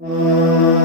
Música